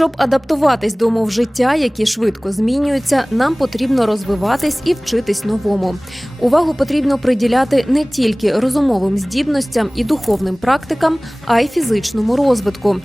Щоб адаптуватись до умов життя, які швидко змінюються, нам потрібно розвиватись і вчитись новому. Увагу потрібно приділяти не тільки розумовим здібностям і духовним практикам, а й фізичному розвитку.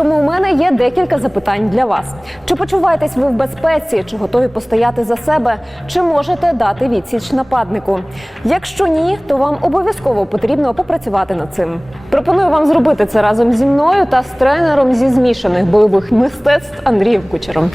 Тому у мене є декілька запитань для вас. Чи почуваєтесь ви в безпеці, чи готові постояти за себе, чи можете дати відсіч нападнику? Якщо ні, то вам обов'язково потрібно попрацювати над цим. Пропоную вам зробити це разом зі мною та з тренером зі змішаних бойових мистецтв Андрієм Кучером.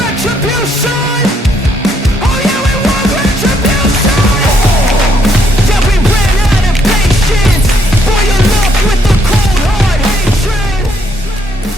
retribution.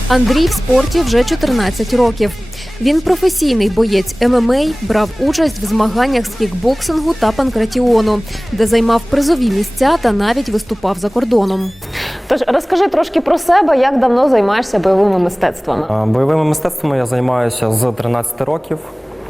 Андрій в спорті вже 14 років. Він професійний боєць ММА, брав участь в змаганнях з кікбоксингу та панкратіону, де займав призові місця та навіть виступав за кордоном. Тож розкажи трошки про себе, як давно займаєшся бойовими мистецтвами. Бойовими мистецтвами я займаюся з 13 років.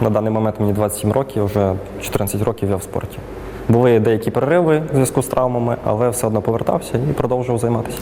На даний момент мені 27 років, вже 14 років я в спорті. Були деякі перериви в зв'язку з травмами, але все одно повертався і продовжував займатися.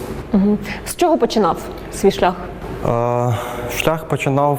З чого починав свій шлях? Е, Шлях починав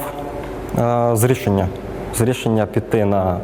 е, з рішення. З рішення піти на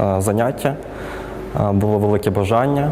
е, заняття. Було велике бажання.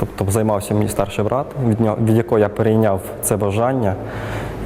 Тобто займався мій старший брат, від, нього, від якого я перейняв це бажання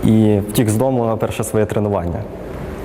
і втік з дому на перше своє тренування.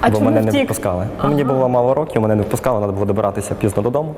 А бо чому мене не втік? випускали. Ну, Мені було мало років, мене не випускали, треба було добиратися пізно додому.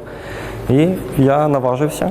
І я наважився,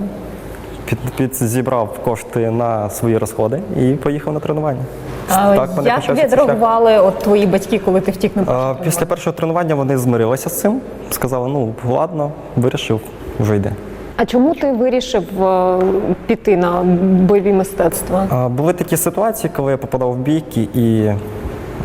під, під, зібрав кошти на свої розходи і поїхав на тренування. Так мене як відреагували от твої батьки, коли ти втік на А. Після першого тренування вони змирилися з цим. Сказали, ну ладно, вирішив, вже йде. А чому ти вирішив е, піти на бойові мистецтва? А, Були такі ситуації, коли я попадав в бійки і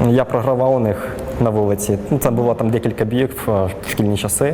я програвав у них на вулиці. Ну, це було там декілька бійок в шкільні часи.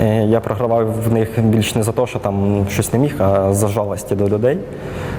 Е, Я програвав в них більш не за те, що там щось не міг, а за жалості до людей.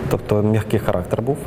Тобто м'який характер був.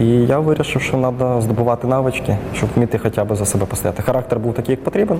І я вирішив, що треба здобувати навички, щоб вміти хоча б за себе постояти. Характер був такий, як потрібен.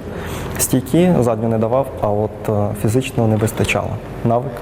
Стійкі задню не давав, а от е, фізично не вистачало. Навик,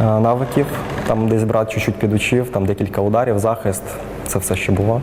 е, навиків, там десь брат чуть-чуть підучив, там декілька ударів, захист, це все ще було.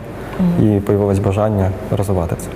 І появилось бажання розвивати це.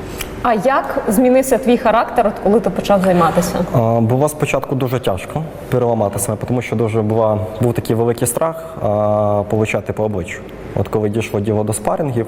А як змінився твій характер, коли ти почав займатися? Було спочатку дуже тяжко переламати себе, тому що дуже була, був такий великий страх а, получати по обличчю. От коли дійшло діло до спарингів,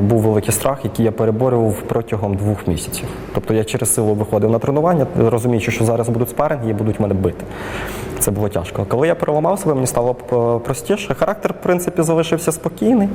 був великий страх, який я переборював протягом двох місяців. Тобто я через силу виходив на тренування, розуміючи, що зараз будуть спаринги і будуть мене бити. Це було тяжко. Коли я переламав себе, мені стало е, простіше. Характер, в принципі, залишився спокійний.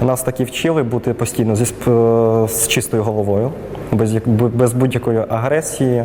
Нас такі вчили бути постійно зі е, з чистою головою, без, без будь-якої агресії,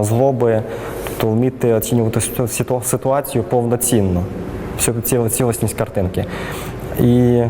злоби, тобто вміти оцінювати ситу- ситу- ситуацію повноцінно, всю цілісність картинки. І,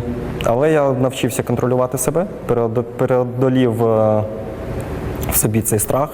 але я навчився контролювати себе, переодолів е, в собі цей страх.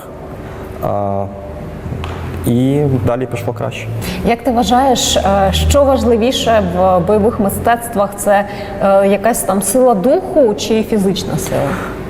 І далі пішло краще. Як ти вважаєш, е, що важливіше в бойових мистецтвах? Це е, якась там сила духу чи фізична сила?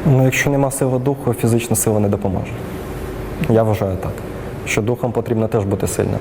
Ну, якщо нема сили духу, фізична сила не допоможе. Я вважаю так. Що духом потрібно теж бути сильним,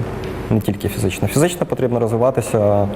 не тільки фізично. Фізично потрібно розвиватися а,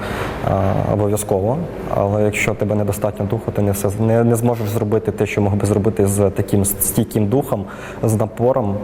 обов'язково, але якщо тебе недостатньо духу, ти не, все, не, не зможеш зробити те, що мог би зробити з таким стійким духом, з напором.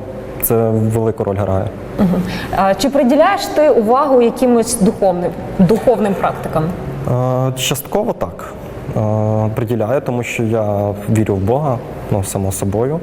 Це велику роль грає. Е, Чи приділяєш ти увагу якимось духовним духовним практикам? Е, Частково так. Приділяю, тому що я вірю в Бога, ну, само собою.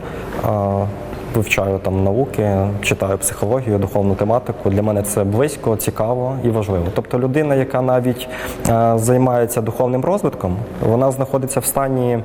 Вивчаю там науки, читаю психологію, духовну тематику. Для мене це близько, цікаво і важливо. Тобто людина, яка навіть е, займається духовним розвитком, вона знаходиться в стані,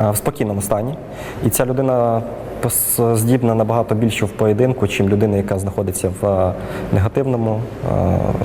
е, в спокійному стані. І ця людина здібна набагато більше в поєдинку, чим людина, яка знаходиться в е, негативному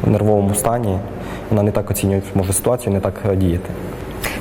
нервовому стані. Вона не так оцінює може ситуацію, не так діяти.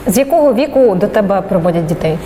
З якого віку до тебе приводять дітей?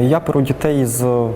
Я беру дітей з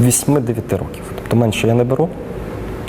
8-9 років. Тобто менше я не беру,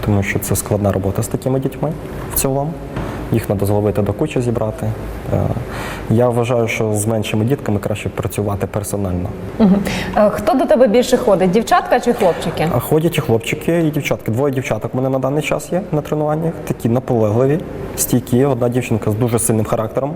тому що це складна робота з такими дітьми в цілому. Їх треба зловити до кучі зібрати. Е, Я вважаю, що з меншими дітками краще працювати персонально. Е, Хто до тебе більше ходить? Дівчатка чи хлопчики? Ходять і хлопчики, і дівчатки. Двоє дівчаток у мене на даний час є на тренуваннях. Такі наполегливі, стійкі. Одна дівчинка з дуже сильним характером.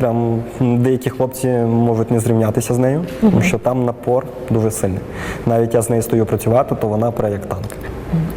Прям деякі хлопці можуть не зрівнятися з нею, тому що там напор дуже сильний. Навіть я з нею стою працювати, то вона прає як танк.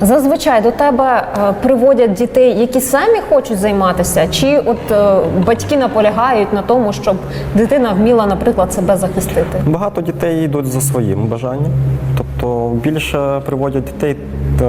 Зазвичай до тебе е, приводять дітей, які самі хочуть займатися, чи от е, батьки наполягають на тому, щоб дитина вміла, наприклад, себе захистити. Багато дітей йдуть за своїм бажанням. Тобто більше приводять дітей, е,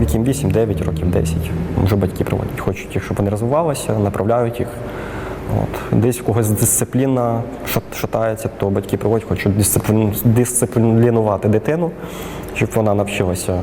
яким 8-9 років, 10. Вже батьки приводять. Хочуть їх, щоб вони розвивалися, направляють їх. От. Десь у когось дисципліна шатається, то батьки приводять, хочуть дисциплін, дисциплінувати дитину, щоб вона навчилася е,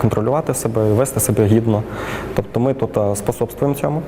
контролювати себе, вести себе гідно. Тобто ми тут е, способствуємо цьому.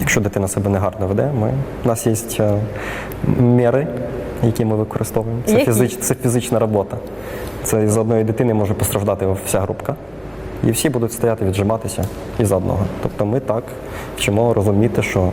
Якщо дитина себе негарно веде, ми, у нас є е, міри, які ми використовуємо. Це, фізич, це фізична робота. Це з одної дитини може постраждати вся групка. І всі будуть стояти, віджиматися із одного. Тобто ми так вчимо розуміти, що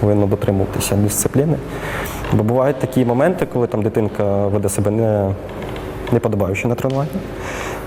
повинно дотримуватися дисципліни. Бо бувають такі моменти, коли там дитинка веде себе не, не подобаючи на тренуванні.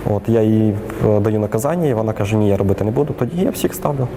От я їй е, даю наказання, і вона каже, ні, я робити не буду, тоді я всіх ставлю.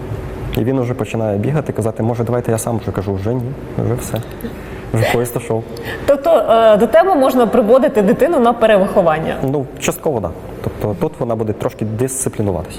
І він вже починає бігати, казати, може, давайте я сам вже кажу, вже ні, вже все. Вже поїзд пішов. Тобто е, до тебе можна приводити дитину на перевиховання. Ну, частково так. Да. Тобто тут вона буде трошки дисциплінуватися.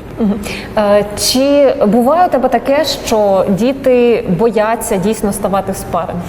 Е, Чи буває у тебе таке, що діти бояться дійсно ставати в спаринг?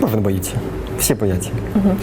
Кожен боїться. Всі бояться.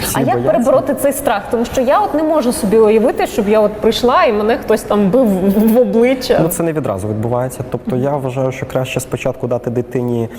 Всі А як бояться. перебороти цей страх? Тому що я от не можу собі уявити, щоб я от прийшла і мене хтось там бив в обличчя. Ну, це не відразу відбувається. Тобто я вважаю, що краще спочатку дати дитині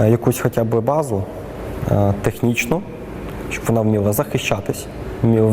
е, якусь хоча б базу е, технічну, щоб вона вміла захищатись,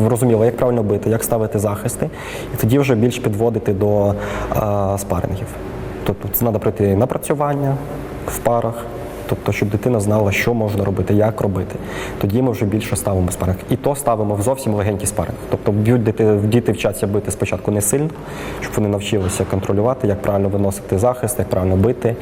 розуміла, як правильно бити, як ставити захисти, і тоді вже більш підводити до спарингів. Тобто це треба пройти напрацювання в парах. Тобто, щоб дитина знала, що можна робити, як робити. Тоді ми вже більше ставимо спаринг. І то ставимо в зовсім легенький спаринг. Тобто б'ють діти, діти вчаться бити спочатку не сильно, щоб вони навчилися контролювати, як правильно виносити захист, як правильно бити.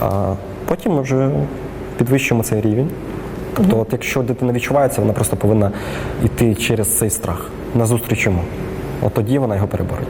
А потім ми вже підвищуємо цей рівень. Тобто, от якщо дитина відчувається, вона просто повинна йти через цей страх назустріч йому. От тоді вона його переборить.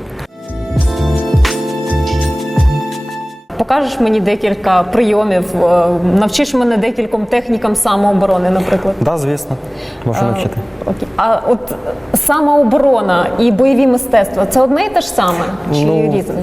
Покажеш мені декілька прийомів, е, навчиш мене декільком технікам самооборони, наприклад. Так, да, звісно, можу навчити. Окей. А от самооборона і бойові мистецтва це одне і те ж саме чи Ну, різне?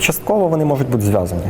Частково вони можуть бути зв'язані.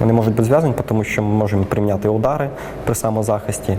Вони можуть бути зв'язані, тому що ми можемо прийняти удари при самозахисті,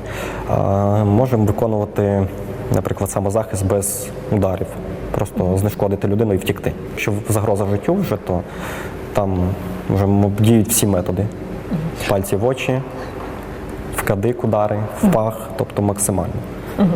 можемо виконувати, наприклад, самозахист без ударів, просто знешкодити людину і втікти. Якщо загроза життю вже, то там вже діють всі методи: пальці в очі, в кадик удари, в пах, тобто максимально.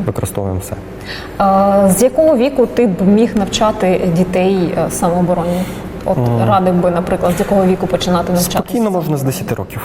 Використовуємо все. А, з якого віку ти б міг навчати дітей е, самообороні? От радив би, наприклад, з якого віку починати навчатися? Спокійно можна з 10 років.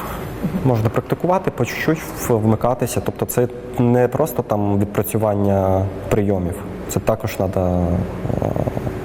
Можна практикувати, по чуть-чуть вмикатися. Тобто це не просто там відпрацювання прийомів, це також треба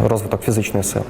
розвиток фізичної сили.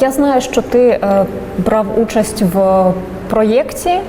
Я знаю, що ти е, брав участь в проєкті, е,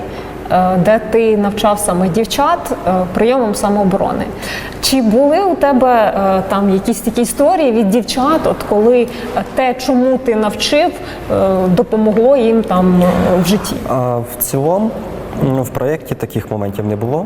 де ти навчав саме дівчат е, прийомам самооборони. Чи були у тебе е, там якісь такі історії від дівчат, от коли е, те, чому ти навчив, е, допомогло їм там е, в житті? В цілому в проєкті таких моментів не було.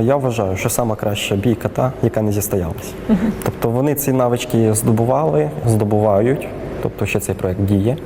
Я вважаю, що сама краща бійка та, яка не зістоялась. Тобто вони ці навички здобували, здобувають, тобто ще цей проєкт діє.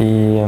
І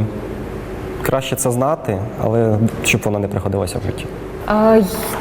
краще це знати, але щоб воно не приходилося в житті. А,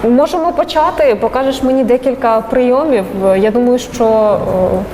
Можемо почати. Покажеш мені декілька прийомів. Я думаю, що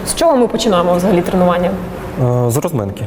з чого ми починаємо взагалі тренування? Е, З розминки.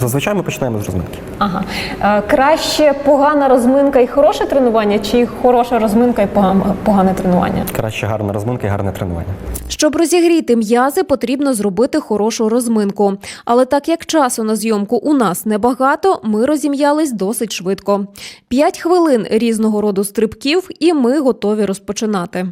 Зазвичай ми починаємо з розминки. Ага. Е, Краще погана розминка і хороше тренування, чи хороша розминка і погане, погане тренування? Краще гарна розминка і гарне тренування. Щоб розігріти м'язи, потрібно зробити хорошу розминку. Але так як часу на зйомку у нас небагато, ми розім'ялись досить швидко. П'ять хвилин різного роду стрибків, і ми готові розпочинати.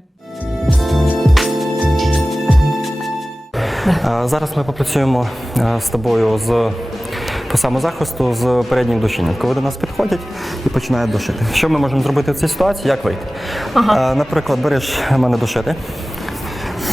Зараз ми попрацюємо е, з тобою з по самозахисту з переднім душінням. Коли до нас підходять і починають душити. Що ми можемо зробити в цій ситуації? Як вийти? Е, Наприклад, береш мене душити.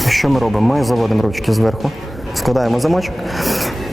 Що ми робимо? Ми заводимо ручки зверху, складаємо замочок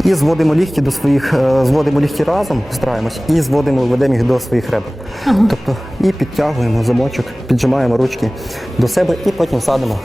І зводимо лікті до своїх, е, зводимо лікті разом, стараємось, і зводимо, ведемо їх до своїх ребер. Тобто і підтягуємо замочок, піджимаємо ручки до себе і потім садимо,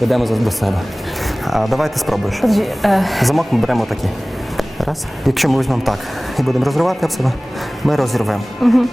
ведемо до себе. А давайте спробуєш. Замок ми беремо такий. Раз. Якщо ми візьмемо так і будемо розривати об себе, ми розірвемо.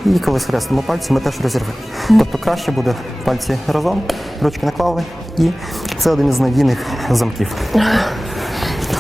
І коли схрестимо пальці, ми теж розірвемо. Тобто краще буде пальці разом, ручки наклали, і це один із надійних замків.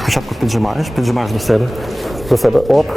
Спочатку піджимаєш, піджимаєш до себе. До себе. Оп.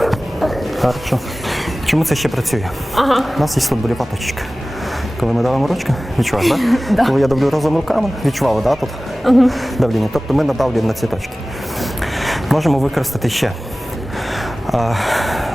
Хорошо. Чому це ще працює? Ага. У нас є тут боліва точечка. Коли ми давимо ручку, відчуваєш, так? Коли я давлю разом руками, відчували, так, тут давлення. Тобто ми надавлюємо на ці точки. Можемо використати ще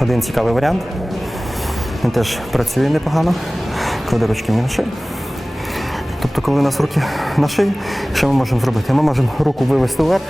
один цікавий варіант. Він теж працює непогано. Клади ручки мені на шию. Тобто, коли у нас руки на шиї, що ми можемо зробити? Ми можемо руку вивести вверх,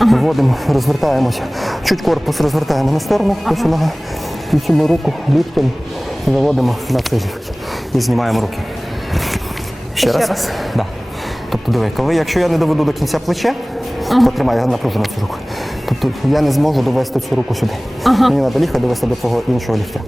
виводимо, розвертаємося. Чуть корпус розвертаємо на сторону, ось нога. І цю ми руку ліктем заводимо на цей. І знімаємо руки. Ще, раз? раз. Да. Тобто диви, коли, якщо я не доведу до кінця плече, потримай, я напружу на цю руку. Тобто я не зможу довести цю руку сюди. Мені треба ліхо довести до твого іншого ліктя.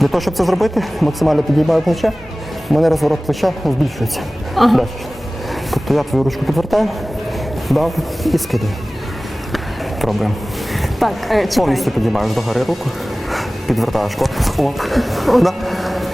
Для того, щоб це зробити, максимально підіймаю плече, у мене розворот плеча збільшується. Далі. Тобто я твою ручку підвертаю, дав і скидаю. Пробуємо. Так, е, чекай. Повністю підіймаєш догори руку, підвертаєш корпус. Оп. Да.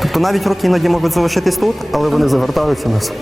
Тобто навіть руки іноді можуть залишитись тут, але вони завертаються вниз.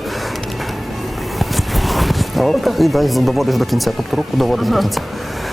Оп. І далі доводиш до кінця. Тобто руку доводиш до кінця.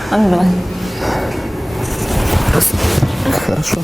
А ну давай. Хорошо.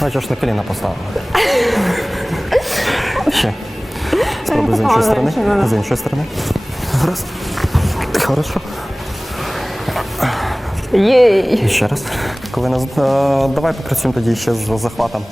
Бачиш, на коліна поставила. Ще. Спробуй з іншої сторони. З іншої сторони. Раз. Хорошо. Єй! І ще раз. Коли нас, е, давай попрацюємо тоді ще з захватом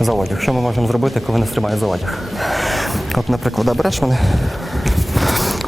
за одяг. Що ми можемо зробити, коли нас тримає за одяг? От, наприклад, береш мене.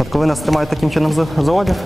От коли нас тримають таким чином за, за одяг,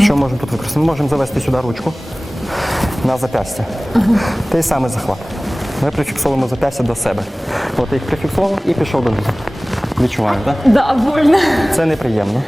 що може бути використано? Ми можемо завести сюди ручку на запястя. Той самий захват. Ми прифіксовуємо запястя до себе. От їх прифіксував і пішов донизу. Відчуваємо, так? Да, больно. Це неприємно.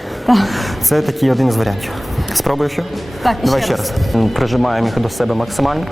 Це такий один із варіантів. Спробуєш ще? Так, Давай ще ще раз. Прижимаємо їх до себе максимально.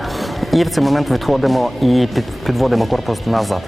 І в цей момент відходимо і під, підводимо корпус назад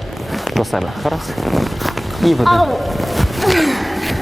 до себе. Раз. І ведемо.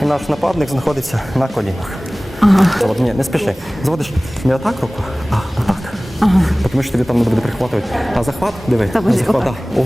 І наш нападник знаходиться на колінах. Ага. Ні, не спіши. Заводиш не отак руку, а отак. Ага. Тому що тобі там не буде прихватувати. А захват, диви, Та, подожди, захват, да. О.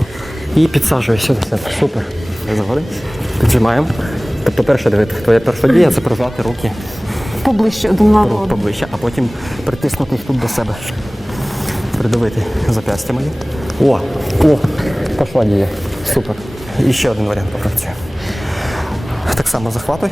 І підсаджує сюди. Супер. Заводи. Піджимаємо. Тобто перша диви, твоя перша дія це прижати руки Поближче один на одного. поближче, а потім притиснути їх тут до себе. Придавити зап'ястя мої. О, о, пішла дія. Супер. І ще один варіант попрацює. Само захватуй.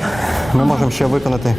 Ми можемо ще виконати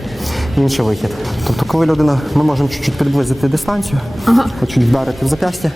інший вихід. Тобто, коли людина, ми можемо чуть-чуть підблизити дистанцію, ага. чуть вдарити в зап'ястя.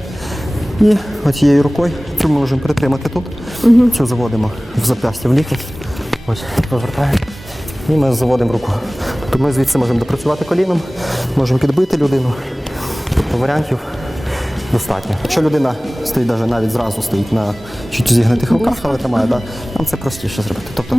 І оцією рукою цю ми можемо притримати тут. Цю заводимо в зап'ястя в лікоть. Ось, розвертаємо. І ми заводимо руку. Тобто ми звідси можемо допрацювати коліном, можемо підбити людину. Тобто варіантів достатньо. Якщо людина стоїть навіть, навіть зразу стоїть на чуть зігнутих руках, але тримає, да, нам це простіше зробити. Тобто,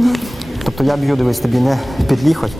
тобто я б'ю, дивись, тобі не під ліхоть,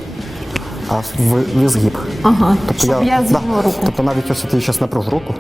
а в, в згиб. Ага, Тобто щоб я зігнула руку. Тобто навіть ось ти зараз напруж руку.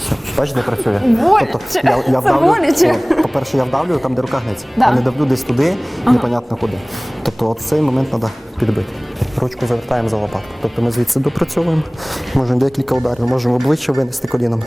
Все, бачиш, де працює? Боляче, Тобто, я, я це вдавлю, боляче. О, по-перше, я вдавлю там, де рука гнеться, Да. а не давлю десь туди, непонятно куди. Тобто от цей момент треба підбити. Ручку завертаємо за лопатку. Тобто ми звідси допрацьовуємо, можемо декілька ударів, можемо обличчя винести коліном.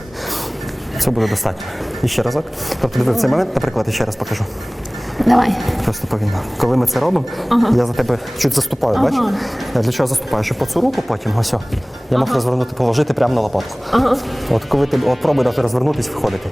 Це буде достатньо. І ще разок. Тобто диви, в цей момент, наприклад, я ще раз покажу. Давай. Просто повільно. Коли ми це робимо, я за тебе чуть заступаю, бачиш? Я для чого заступаю? Щоб по цю руку потім, ось, я мав розвернути, положити прямо на лопатку. От коли ти от пробуй навіть розвернутися, виходити.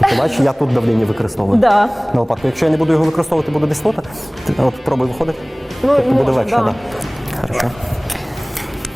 Тобто, бачиш, я тут давлення використовую Да. на лопатку. Якщо я не буду його використовувати, буду десь тут, от пробуй виходити, Ну, тобто буде можна, легше. да. Да. Хорошо.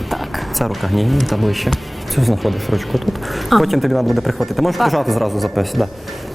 Так. Ця рука ні, ні, та ближче. Цю знаходиш ручку тут. Потім тобі треба буде прихватити. Можеш прижати зразу за пес. Да.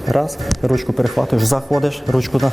Раз, ручку перехватуєш, заходиш, ручку на.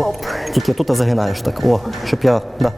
О, тільки тут загинаєш так. О, щоб я. Да.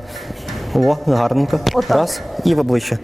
О, гарненько. Отак. Раз. І в обличчя.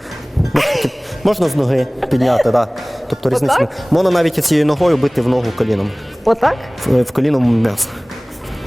Можна з ноги підняти, да. Тобто різниця. Отак? Можна навіть цією ногою бити в ногу коліном. Отак? В, в коліном м'ясо.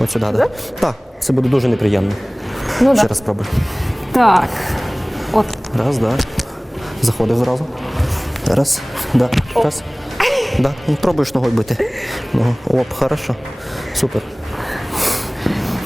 Ось сюди, так? Да? Так, це буде дуже неприємно. Ну Ще да. раз спробуй. Так. От. Раз, да. Заходив зразу. Раз, да, раз. Да. І пробуєш ногою бити. Ногу. Оп, хорошо. Супер.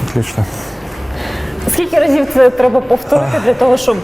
Отлично. Скільки разів це треба повторити для того, щоб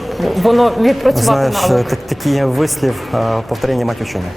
воно відпрацювати Знаєш, навик? так- такий є вислів е, повторення мать учення.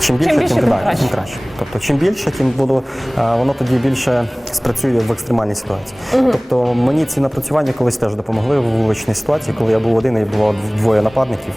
Чим більше, більше, тим, тим краще. тим краще. Тобто, чим більше, тим буду, е, воно тоді більше спрацює в екстремальній ситуації. Тобто мені ці напрацювання колись теж допомогли в вуличній ситуації, коли я був один і було двоє нападників.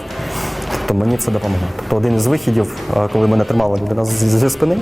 Тобто мені це допомогло. Тобто один із вихідів, е, коли мене тримала людина зі спини,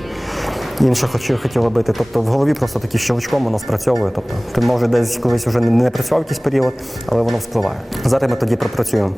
інша хотіла бити. Тобто в голові просто таким щелчком воно спрацьовує. Тобто ти може десь колись вже не працював якийсь період, але воно вспливає. Зараз ми тоді пропрацюємо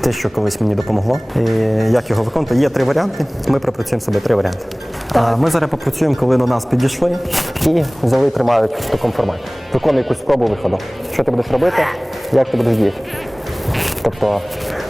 те, що колись мені допомогло. І як його виконувати? Є три варіанти. Ми пропрацюємо собі три варіанти. А ми зараз попрацюємо, коли до нас підійшли і взяли тримають в такому форматі. Виконуй якусь спробу виходу. Що ти будеш робити, як ти будеш діяти. Тобто,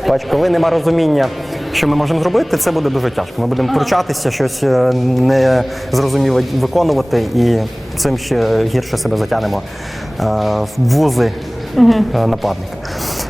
бач, коли нема розуміння, що ми можемо зробити, це буде дуже тяжко. Ми будемо пручатися, щось е, незрозуміло виконувати, і цим ще гірше себе затягнемо е, в вузи е, нападника.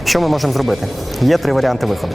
Що ми можемо зробити? Є три варіанти виходу.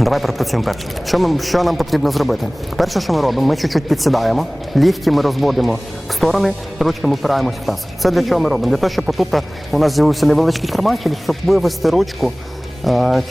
Давай пропрацюємо перше. Що, ми, що нам потрібно зробити? Перше, що ми робимо, ми чуть-чуть підсідаємо, лігті ми розводимо в сторони, ручками впираємося в таз. Це для чого ми робимо? Для того, щоб отут у нас з'явився невеличкий карманчик, щоб вивести ручку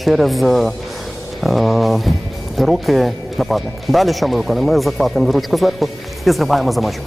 через е, е, руки нападника. Далі що ми виконуємо? Ми захватимо ручку зверху і зриваємо замочок.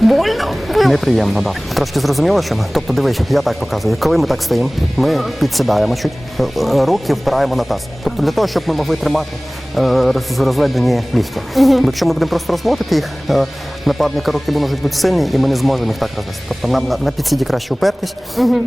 Больно? Неприємно, так. Да. Трошки зрозуміло, що ми. Тобто, дивись, я так показую. Коли ми так стоїмо, ми підсідаємо чуть, е, руки впираємо на таз. Тобто для того, щоб ми могли тримати е, роз- розведені лігті. Бо Якщо ми будемо просто розводити їх, е, нападника руки можуть бути сильні, і ми не зможемо їх так розвести. Тобто нам на, на підсіді краще упертись,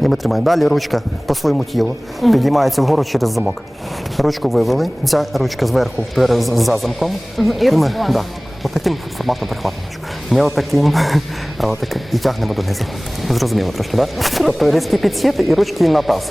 і ми тримаємо. Далі ручка по своєму тілу підіймається вгору через замок. Ручку вивели, ця ручка зверху за замком. і ми, розвиваємо. да, Отаким форматом прихватимо. Не отаким, а отаким. І тягнемо донизу. Зрозуміло трошки, так? Да? Тобто різкі підсіти і ручки на таз.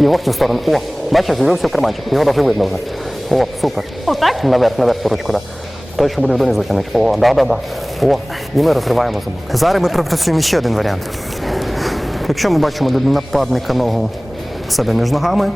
І локті в сторону. О, бачиш, з'явився карманчик. Його навіть видно вже. О, супер. Отак? Наверх, наверх ту ручку, так. Да. Той, що буде донизу тягнути. О, да, да, да. О, і ми розриваємо замок. Зараз ми пропрацюємо ще один варіант. Якщо ми бачимо нападника ногу себе між ногами,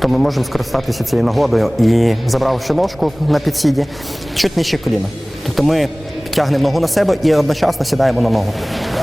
то ми можемо скористатися цією нагодою і забравши ножку на підсіді, чуть нижче коліна. Тобто ми тягнемо ногу на себе і одночасно сідаємо на ногу.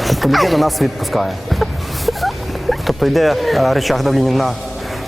Тобто людина нас відпускає. Тобто йде е, речах давління на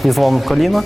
ізлом коліна,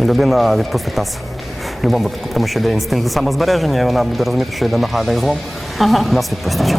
і людина відпустить нас в будь-якому випадку, тому що йде інстинкт самозбереження, і вона буде розуміти, що йде нога на ізлом, нас відпустять.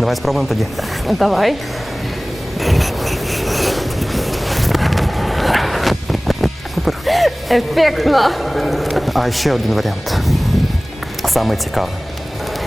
Давай спробуємо тоді. Давай. Супер. Ефектно. А ще один варіант. Саме цікавий.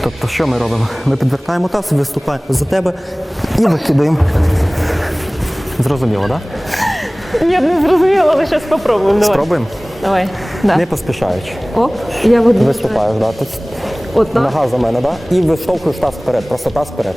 Тобто, що ми робимо? Ми підвертаємо таз, виступаємо за тебе і викидаємо. Зрозуміло, так? Я не зрозуміла, але зараз спробуємо. Давай. Спробуємо? Давай. Да. Не поспішаючи. Оп, я буду. Виступаєш, да? Тут От так. нога за мене, да? І виштовхуєш таз вперед, просто таз вперед.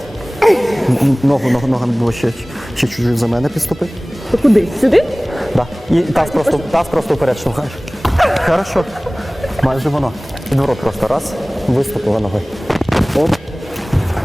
Ногу, ногу, нога було ще, ще чуть-чуть за мене підступи. Куди? Сюди? Да. І таз просто, таз просто вперед штовхаєш. Хорошо. Майже воно. Підворот просто раз, виступила ногою. Оп.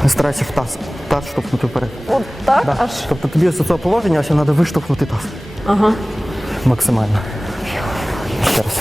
Старайся в таз. Таз штовхнути вперед. От так Да. аж. Тобто тобі з цього положення ще треба виштовхнути таз. Ага. Максимально. Ще раз.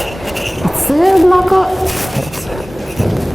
Це однако.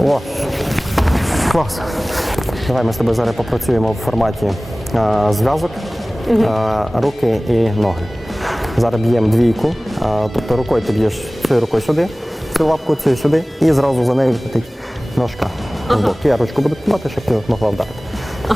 О, клас. Давай ми з тобою зараз попрацюємо в форматі а, зв'язок, а, руки і ноги. Зараз б'ємо двійку, а, тобто рукою ти б'єш цією рукою сюди, цю лапку цією сюди, і зразу за нею летить ножка. В. Я ручку буду тримати, щоб ти могла вдарити.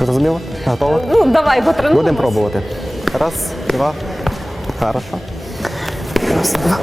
Зрозуміло? Готова? Ну, давай, потренуємо. Будемо пробувати. Раз, два. Хорошо. Раз, два.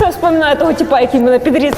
Я вспоминаю того типа, який мене підріз.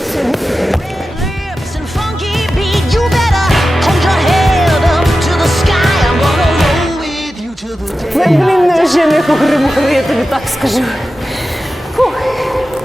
блін, не як у гримгри, я тобі так скажу.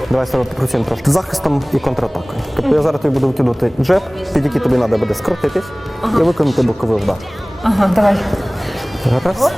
Давай з тобою попрацюємо трошки захистом і контратакою. Тобто я зараз тобі буду викидувати джеб, під який тобі треба буде скрутитись і виконати боковий удар. Ага, давай. Раз.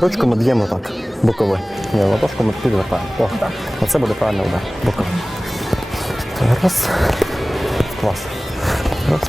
Ручку ми б'ємо так, боковий. Ні, ладошку ми підвертаємо. О, оце буде правильний удар. Боковий. Раз. Клас. Раз.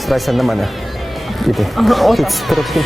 Старайся на мене. Іди. Ага, Чуть з коротким.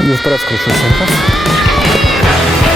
І вперед скручуйся. Раз.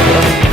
time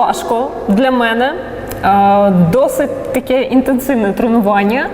важко для мене. е, Досить таке інтенсивне тренування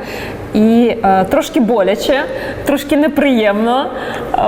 і е, трошки боляче, трошки неприємно. Е,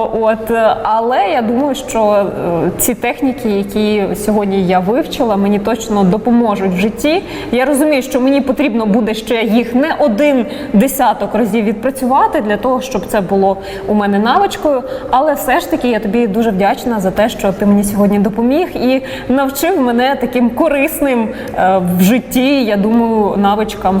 От, але я думаю, що е, ці техніки, які сьогодні я вивчила, мені точно допоможуть в житті. Я розумію, що мені потрібно буде ще їх не один десяток разів відпрацювати для того, щоб це було у мене навичкою. Але все ж таки я тобі дуже вдячна за те, що ти мені сьогодні допоміг і навчив мене таким корисним е, в житті, я думаю, навичкам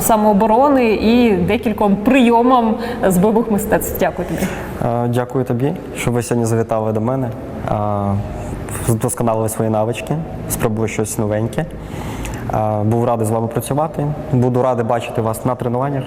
самооборони і декільком прийомам з бойових мистецтв. Дякую тобі. Дякую тобі, що ви сьогодні завітали до мене. Вдосконалили свої навички, спробую щось новеньке. Був радий з вами працювати. Буду радий бачити вас на тренуваннях.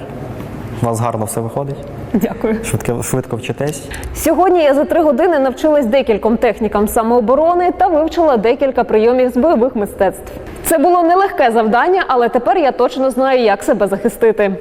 У вас гарно все виходить, Дякую. швидко, швидко вчитесь. Сьогодні я за три години навчилась декільком технікам самооборони та вивчила декілька прийомів з бойових мистецтв. Це було нелегке завдання, але тепер я точно знаю, як себе захистити.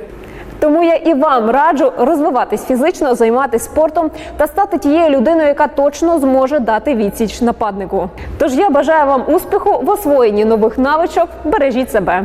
Тому я і вам раджу розвиватись фізично, займатися спортом та стати тією людиною, яка точно зможе дати відсіч нападнику. Тож я бажаю вам успіху в освоєнні нових навичок. Бережіть себе.